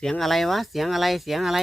เสียงอะไรวะ เสียงอะไร เสียงอะไร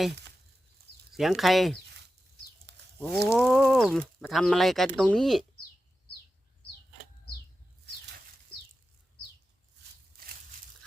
เสียงใคร โอ้ มาทำอะไรกันตรงนี้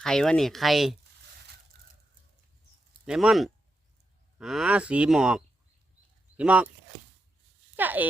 ใครวะนี่ใครเลมอนอ่าสีหมอก สีหมอกจ้าเอ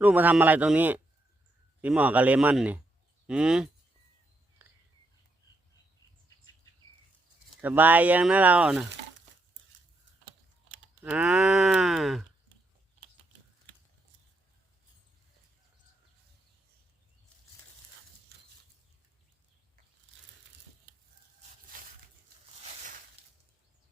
ลูกมาทำอะไรตรงนี้ สีหมอกกับเลมอนเนี่ยหืม สบายยังนะเรานะอ่า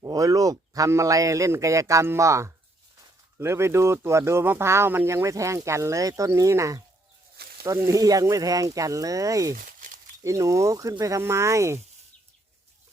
โอ้ยลูกทำอะไรเล่นกายกรรมบ่หรือไปดูตรวจดูมะพร้าวมันยังไม่แทงจันเลยต้นนี้นะ ต้นนี้ยังไม่แทงจันเลยอีหนูขึ้นไปทำไม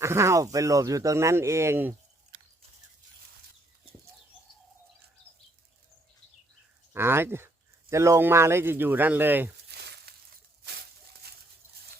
อ้าว ไปหลบอยู่ตรงนั้นเอง อ้าวจะลงมาเลยจะอยู่นั่นเลย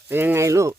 เป็นยังไงลูก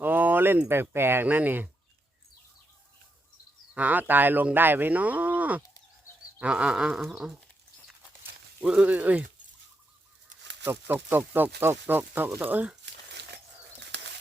โอ้ เล่นแปลกๆนะเนี่ยเอาตายลงได้ไหมเนาะเอาเอาเอาเอาเอาอุ้ยอุ้ยอุ้ย ตกตกตกตกตกตกตกตก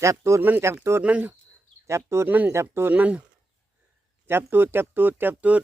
จับตูดมันจับตูดมัน จับตูดมันจับตูดมัน จับตูดจับตูดจับตูด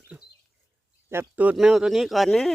จับตูดแมวตัวนี้ก่อนนี่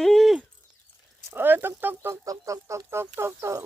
เอ้ยตกตกตกตกตกตกตกตกตก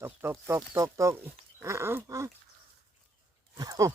ตกตกตกตกตกเอาเอาเอาเอา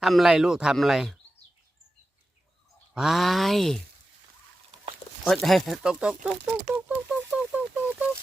ทำอะไรลูกทำอะไร วายโอ๊ยตกตกตกตกตกตกตกตกตกตกตก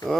โอ้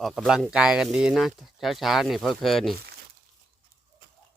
ออกกำลังกายกันดีนะเช้าเช้านี่พวกเธอนี่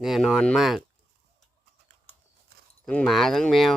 แน่นอนมาก ทั้งหมาทั้งแมว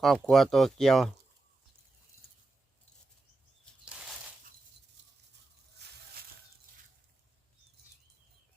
ครอบครัวตัวเกียว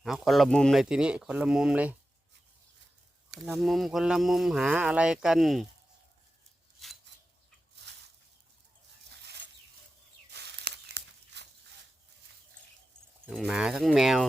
เอาคนละมุมเลยทีนี้ คนละมุมเลย คนละมุมคนละมุมหาอะไรกัน ทั้งหมาทั้งแมว